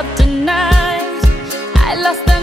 Up I lost another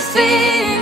everything.